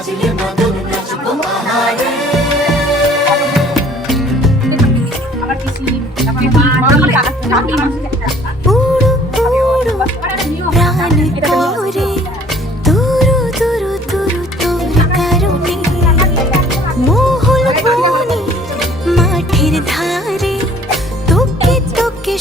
নাচিয়ে মদন নাচবো পাহাড়ে উড়ু উড়ু প্রাণ করে।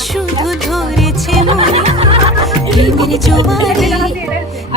শুধু ধরেছে মনে। প্রেমের জোয়ারে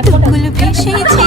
দুকুল ভেসেছে।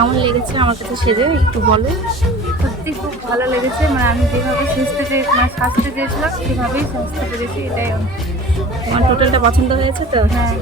কেমন লেগেছে আমার কাছে সেজে একটু বলো। সত্যি খুব ভালো লেগেছে মানে আমি যেভাবে সুস্থতে চেয়ে মানে সাজতে চেয়েছিলাম সেভাবেই সাজতে পেরেছি এটাই আমার টোটালটা পছন্দ হয়েছে তো? হ্যাঁ।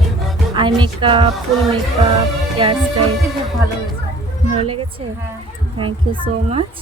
Eye makeup full makeup hair style. খুব ভালো হয়েছে। ভালো লেগেছে? হ্যাঁ। থ্যাংক ইউ সো মাচ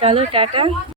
চলো টাটা।